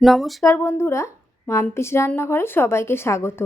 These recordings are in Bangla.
নমস্কার বন্ধুরা, মাম্পিস রান্নাঘরে সবাইকে স্বাগত।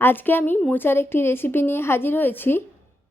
আজকে আমি মোচার একটি রেসিপি নিয়ে হাজির হয়েছি।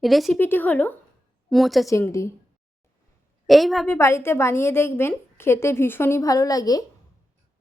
রেসিপিটি হলো মোচা চিংড়ি। এইভাবে বাড়িতে বানিয়ে দেখবেন খেতে ভীষণই ভালো লাগে।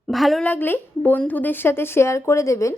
ভালো লাগলে বন্ধুদের সাথে শেয়ার করে দেবেন।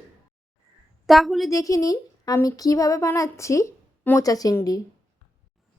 তাহলে দেখে নিন আমি কীভাবে বানাচ্ছি মোচা চিংড়ি।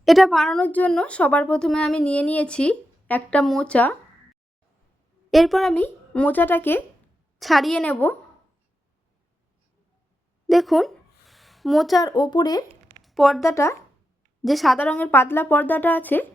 এটা বানানোর জন্য সবার প্রথমে আমি নিয়ে নিয়েছি একটা মোচা। এরপর আমি মোচাটাকে ছাড়িয়ে নেব। দেখুন, মোচার ওপরের পর্দাটা, যে সাদা রঙের পাতলা পর্দাটা আছে,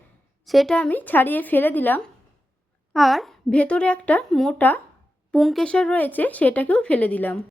সেটা আমি ছাড়িয়ে ফেলে দিলাম। আর ভেতরে একটা মোটা পুংকেশর রয়েছে, সেটাকেও ফেলে দিলাম।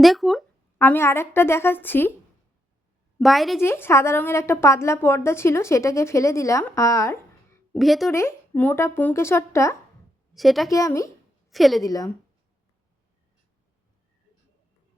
দেখুন, আমি আর একটা দেখাচ্ছি। বাইরে যে সাদা রঙের একটা পাতলা পর্দা ছিল, সেটাকে ফেলে দিলাম। আর ভেতরে মোটা পুংকেশরটা, সেটাকে আমি ফেলে দিলাম।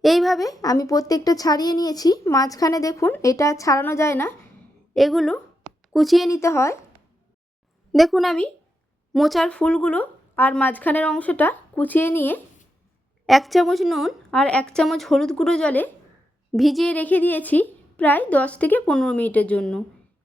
এইভাবে আমি প্রত্যেকটা ছাড়িয়ে নিয়েছি। মাঝখানে দেখুন, এটা ছাড়ানো যায় না। এগুলো কুচিয়ে নিতে হয়। দেখুন আমি মোচার ফুলগুলো আর মাঝখানের অংশটা কুচিয়ে নিয়ে এক চামচ নুন আর এক চামচ হলুদ গুঁড়ো জলে ভিজিয়ে রেখে দিয়েছি প্রায় দশ থেকে পনেরো মিনিটের জন্য।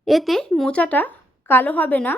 এতে মোচাটা কালো হবে না।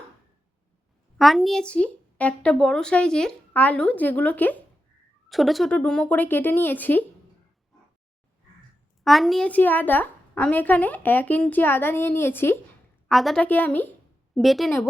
আর নিয়েছি একটা বড় সাইজের আলু যেগুলোকে ছোট ছোট ডুমো করে কেটে নিয়েছি। আর নিয়েছি আদা। আমি এখানে এক ইঞ্চি আদা নিয়ে নিয়েছি। আদাটাকে আমি বেটে নেব।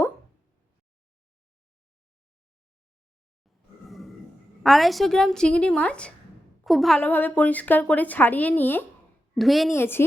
আড়াইশো গ্রাম চিংড়ি মাছ খুব ভালোভাবে পরিষ্কার করে ছাড়িয়ে নিয়ে ধুয়ে নিয়েছি।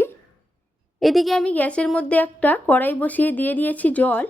এদিকে আমি গ্যাসের মধ্যে একটা কড়াই বসিয়ে দিয়ে দিয়েছি জল।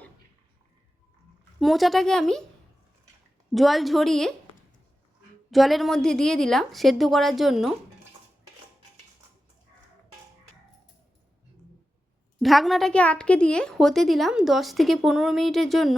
মোচাটাকে আমি জল ঝরিয়ে জলের মধ্যে দিয়ে দিলাম সেদ্ধ করার জন্য। ঢাকনাটাকে আটকে দিয়ে হতে দিলাম দশ থেকে পনেরো মিনিটের জন্য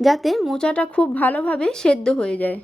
যাতে মোচাটা খুব ভালোভাবে সেদ্ধ হয়ে যায়।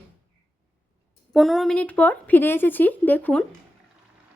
পনেরো মিনিট পর ফিরে এসেছি, দেখুন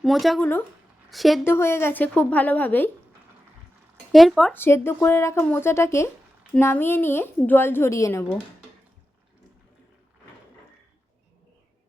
মোচাগুলো সেদ্ধ হয়ে গেছে খুব ভালোভাবেই। এরপর সেদ্ধ করে রাখা মোচাটাকে নামিয়ে নিয়ে জল ঝরিয়ে নেব।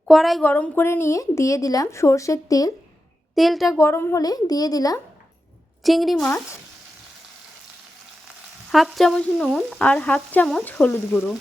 কড়াই গরম করে নিয়ে দিয়ে দিলাম সর্ষের তেল। তেলটা গরম হলে দিয়ে দিলাম চিংড়ি মাছ, হাফ চামচ নুন আর হাফ চামচ হলুদ গুঁড়ো।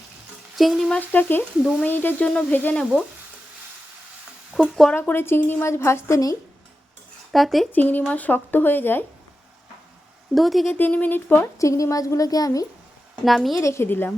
চিংড়ি মাছটাকে দু মিনিটের জন্য ভেজে নেব। খুব কড়া করে চিংড়ি মাছ ভাজতে নেই, তাতে চিংড়ি মাছ শক্ত হয়ে যায়। দু থেকে তিন মিনিট পর চিংড়ি মাছগুলোকে আমি নামিয়ে রেখে দিলাম।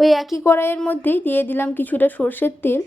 ওই একই কড়াইয়ের মধ্যেই দিয়ে দিলাম কিছুটা সর্ষের তেল।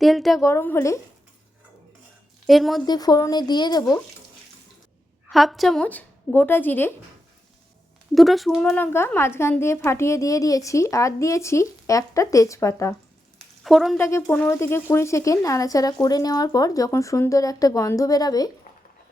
তেলটা গরম হলে এর মধ্যে ফোড়নে দিয়ে দেব হাফ চামচ গোটা জিরে, দুটো শুকনো লঙ্কা মাঝখান দিয়ে ফাটিয়ে দিয়ে দিয়েছি আর দিয়েছি একটা তেজপাতা। ফোড়নটাকে পনেরো থেকে কুড়ি সেকেন্ড নাড়াচাড়া করে নেওয়ার পর যখন সুন্দর একটা গন্ধ বেরাবে,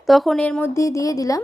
তখন এর মধ্যে দিয়ে দিলাম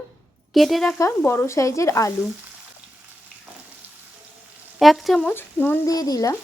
কেটে রাখা বড় সাইজের আলু। এক চামচ নুন দিয়ে দিলাম।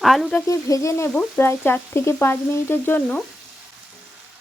আলুটাকে ভেজে নেব প্রায় চার থেকে পাঁচ মিনিটের জন্য।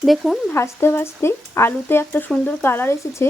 দেখুন, ভাজতে ভাজতে আলুতে একটা সুন্দর কালার এসেছে।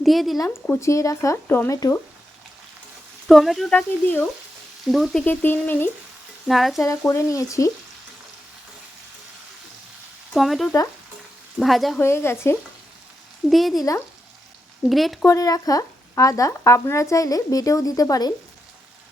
দিয়ে দিলাম কুচিয়ে রাখা টমেটো। টমেটোটাকে দিয়েও দু থেকে তিন মিনিট নাড়াচাড়া করে নিয়েছি। টমেটোটা ভাজা হয়ে গেছে। দিয়ে দিলাম গ্রেট করে রাখা আদা। আপনারা চাইলে বেটেও দিতে পারেন।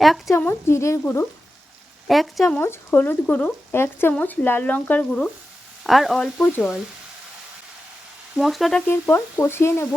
এক চামচ জিরের গুঁড়ো। এক চামচ হলুদ গুঁড়ো, এক চামচ লাল লঙ্কার গুঁড়ো আর অল্প জল। মশলাটাকে এরপর কষিয়ে নেব।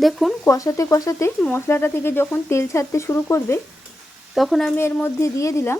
দেখুন, কষাতে কষাতে মশলাটা থেকে যখন তেল ছাড়তে শুরু করবে, তখন আমি এর মধ্যে দিয়ে দিলাম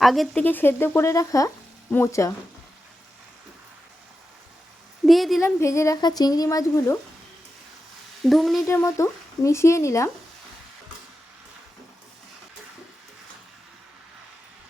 আগের থেকে সেদ্ধ করে রাখা মোচা। দিয়ে দিলাম ভেজে রাখা চিংড়ি মাছগুলো। দু মিনিটের মতো মিশিয়ে নিলাম।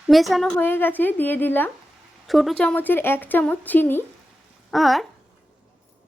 মেশানো হয়ে গেছে, দিয়ে দিলাম ছোটো চামচের এক চামচ চিনি আর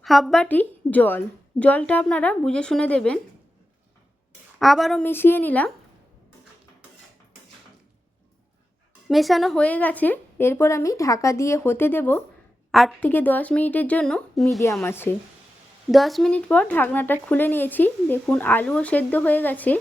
হাফ বাটি জল। জলটা আপনারা বুঝে শুনে দেবেন। আবারও মিশিয়ে নিলাম। মেশানো হয়ে গেছে। এরপর আমি ঢাকা দিয়ে হতে দেব আট থেকে দশ মিনিটের জন্য মিডিয়াম আছে। দশ মিনিট পর ঢাকনাটা খুলে নিয়েছি। দেখুন, আলুও সেদ্ধ হয়ে গেছে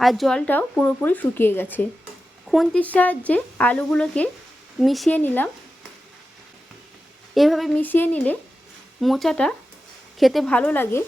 আর জলটাও পুরোপুরি শুকিয়ে গেছে। খুন্তির সাহায্যে আলুগুলোকে মিশিয়ে নিলাম। এভাবে মিশিয়ে নিলে মোচাটা খেতে ভালো লাগে।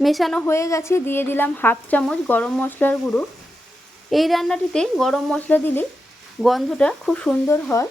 মেশানো হয়ে গেছে, দিয়ে দিলাম হাফ চামচ গরম মশলার গুঁড়ো। এই রান্নাটিতে গরম মশলা দিলে গন্ধটা খুব সুন্দর হয়।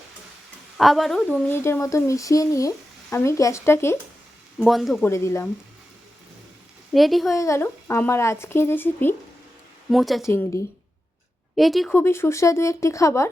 আবারও দু মিনিটের মতো মিশিয়ে নিয়ে আমি গ্যাসটাকে বন্ধ করে দিলাম। রেডি হয়ে গেল আমার আজকের রেসিপি মোচা চিংড়ি। এটি খুবই সুস্বাদু একটি খাবার।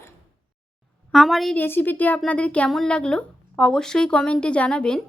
আমার এই রেসিপিটি আপনাদের কেমন লাগল অবশ্যই কমেন্টে জানাবেন।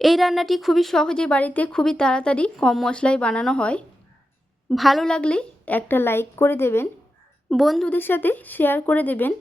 এই রান্নাটি খুবই সহজে বাড়িতে খুবই তাড়াতাড়ি কম মশলায় বানানো হয়। ভালো লাগলে একটা লাইক করে দেবেন, বন্ধুদের সাথে শেয়ার করে দেবেন,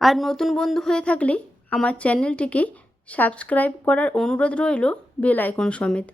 আর নতুন বন্ধু হয়ে থাকলে আমার চ্যানেলটিকে সাবস্ক্রাইব করার অনুরোধ রইল বেল আইকন সমেত।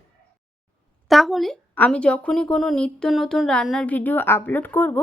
তাহলে আমি যখনই কোনো নিত্য নতুন রান্নার ভিডিও আপলোড করব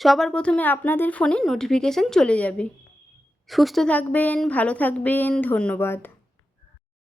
সবার প্রথমে আপনাদের ফোনে নোটিফিকেশান চলে যাবে। সুস্থ থাকবেন ভালো থাকবেন ধন্যবাদ।